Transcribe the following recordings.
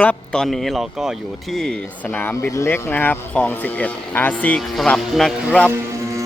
ครับตอนนี้เราก็อยู่ที่สนามบินเล็กนะครับคลอง 11 RC ครับนะครับ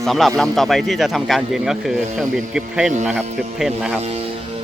สำหรับลำต่อไปที่จะทำการบินก็คือเครื่องบินกิฟเพนนะครับกิฟเพนนะครับ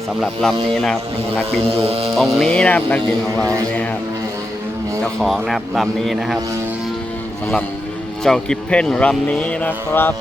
สำหรับลำนี้นะครับมีนักบินอยู่ตรงนี้นะครับนักบินของเราเนี่ยครับเจ้าของนะครับลำนี้นะครับสำหรับเจ้ากิฟเพนลำนี้นะครับ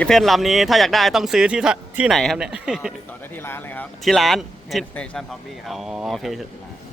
กิฟเพนลำนี้ถ้าอยากได้ต้องซื้อที่ท่าที่ไหนครับเนี่ยติดต่อได้ที่ร้านเลยครับที่ร้านเทที่นสเตชันท็อปปี้ครับอ๋อเพจ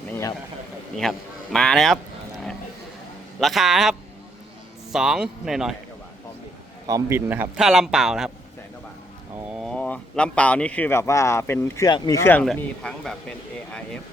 นี่ครับ นี่ครับ มาเลยครับ ราคาครับสองหน่อยหน่อยแสนกว่าบาทพร้อมบินๆพร้อมบินนะครับ ถ้าลำเปล่านะครับ แสนกว่าบาทอ๋อลำเปล่านี่คือแบบว่าเป็นเครื่องมีเครื่องเลย มีทั้งแบบเป็น ARF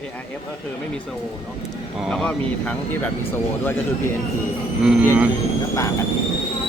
ARF ก็คือไม่มีโซเนาะอ๋อแล้วก็มีทั้งที่แบบมีโซด้วยก็คือ PNP อืม PNP ก็ต่างกัน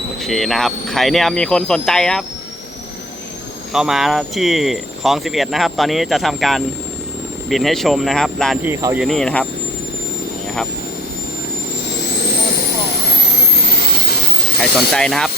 โอเคนะครับ ใครเนี่ยมีคนสนใจนะครับ เข้ามาที่คลอง 11 นะครับ ตอนนี้จะทำการบินให้ชมนะครับร้านที่เขาอยู่นี่นะครับนี่ครับ ใครสนใจนะครับ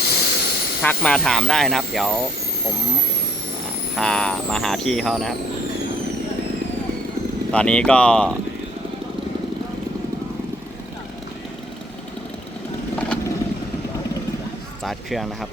ทักมาถามได้นะครับ เดี๋ยวผมพามาหาที่เขานะครับ ตอนนี้ก็ สตาร์ทเครื่องนะครับ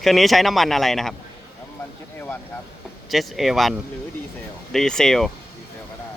เครื่องนี้ใช้น้ำมันอะไรนะครับ น้ำมันเจ็ต A1 ครับ Jet A1 หรือดีเซล ดีเซล ดีเซลก็ได้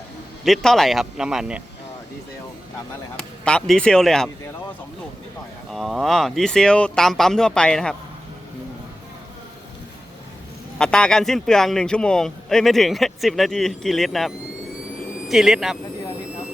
ลิตรเท่าไหร่ครับ น้ำมันเนี่ยก็ดีเซลตามนั้นเลยครับ ตามดีเซลเลยครับ ดีเซลแล้วก็สมดุลนิดหน่อยครับ อ๋อ ดีเซลตามปั๊มทั่วไปนะครับ อัตราการสิ้นเปลือง 1 ชั่วโมง เอ้ย ไม่ถึง 10 นาที กี่ลิตรนะครับ กี่ลิตรนะครับนาทีละลิตรครับ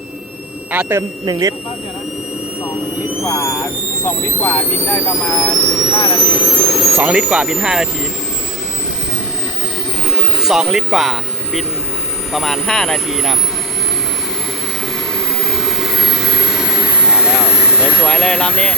อาเติม 1 ลิตร แป๊บเดียวนะสองลิตร กว่าสองลิตรกว่าบินได้ประมาณ5นาที2ลิตรกว่าบิน5นาที2ลิตรกว่าบินประมาณ5นาทีนะครับมาแล้วสวยๆเลยลำนี้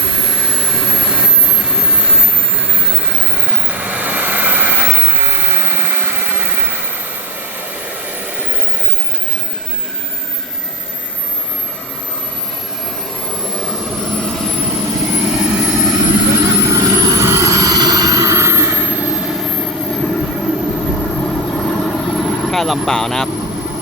ค่าลำเปล่านะครับ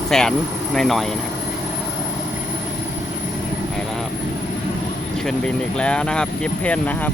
แสนหน่อยๆนะครับไปแล้วครับเชิญบินอีกแล้วนะครับกิฟเพนนะครับ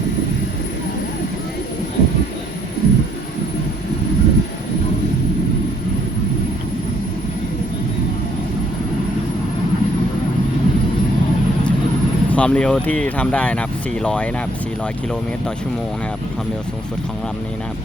ความเร็วที่ทำได้นะครับ 400 นะครับ 400 กิโลเมตรต่อชั่วโมงนะครับ ความเร็วสูงสุดของลำนี้นะครับ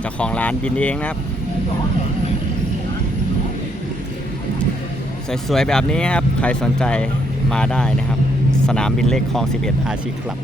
เจ้าของร้านบินเองนะครับ สวยๆแบบนี้ครับ ใครสนใจมาได้นะครับ สนามบินเล็กคลอง 11 อาชีครับ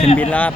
ขึ้นบินแล้วครับ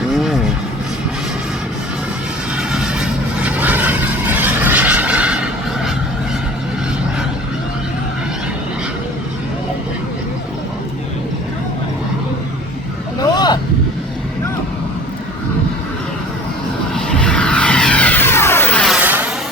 อืม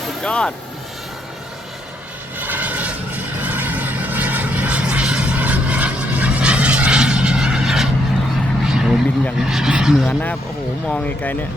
สุดยอด โอ้โหบินอย่าง เหมือนนะครับโอ้โห มองไกลๆเนี่ย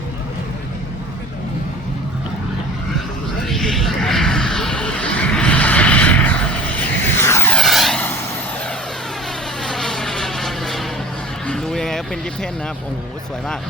ดูยังไงก็เป็นกิฟเพนนะครับ โอ้โห สวยมาก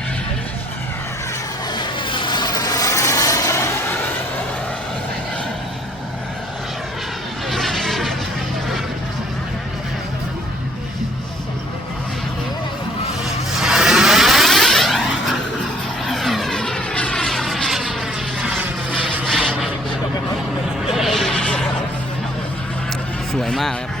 สวยมากครับ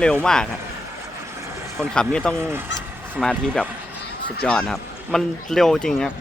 เร็วมากครับคนขับนี่ต้องสมาธิแบบสุดยอดครับ มันเร็วจริงครับ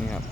นี่ครับ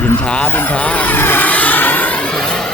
บินช้าบินช้า บินช้า บินช้า บินช้า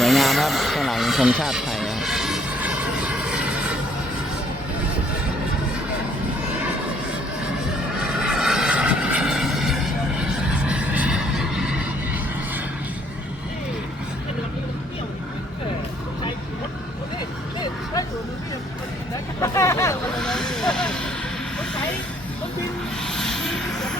สวยงามครับข้างหลังธงชาติไทยครับ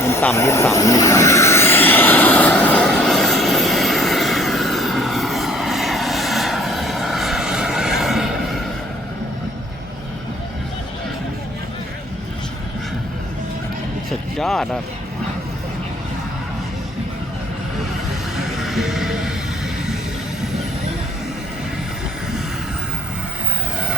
บินต่ำบินต่ำบินต่ำสุด ยอดครับ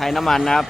ใช้น้ำมันนะครับ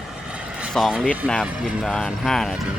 2 ลิตรนะครับบินประมาณ 5 นาที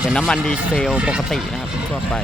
เป็นน้ำมันดีเซลปกตินะครับทั่วไป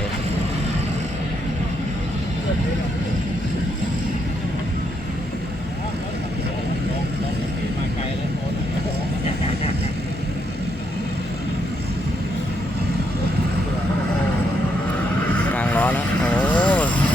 กลางล้อแล้ว โอ้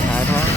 หายท้อง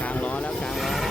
กลางล้อแล้วกลางล้อแล้ว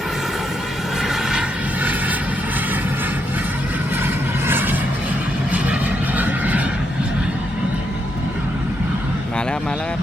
มาแล้วมาแล้วครับ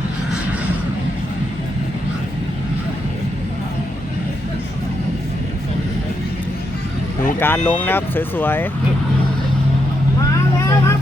ดู การลงนะครับ สวยๆ มาแล้วครับ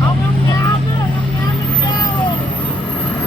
เอางามงามๆเลยงามๆเจ้า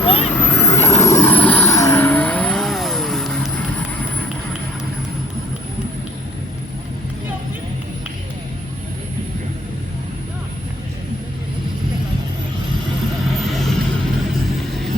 เฮ้ย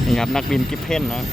นี่ครับ นักบินกิฟเพนนะ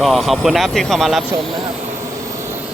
ก็ขอบคุณนะครับที่เข้ามารับชมนะครับ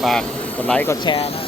ฝากกดไลค์กดแชร์นะ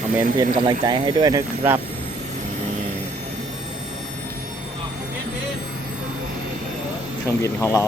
คอมเมนต์เป็นกำลังใจให้ด้วยนะครับเครื่องบินของเรา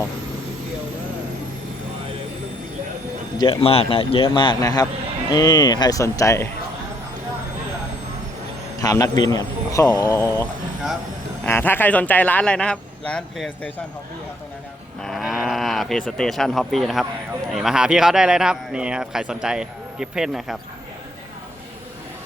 เยอะมากนะ เยอะมากนะครับนี่ใครสนใจ ถามนักบินกันโอ้โหครับ อ่าถ้าใครสนใจร้านอะไรนะครับ ร้าน PlayStation Hobby ครับตรงนั้นครับ อ่า PlayStation Hobby นะครับนี่มาหาพี่เขาได้เลยนะครับ นี่ครับ ใครสนใจกิฟเพนนะครับ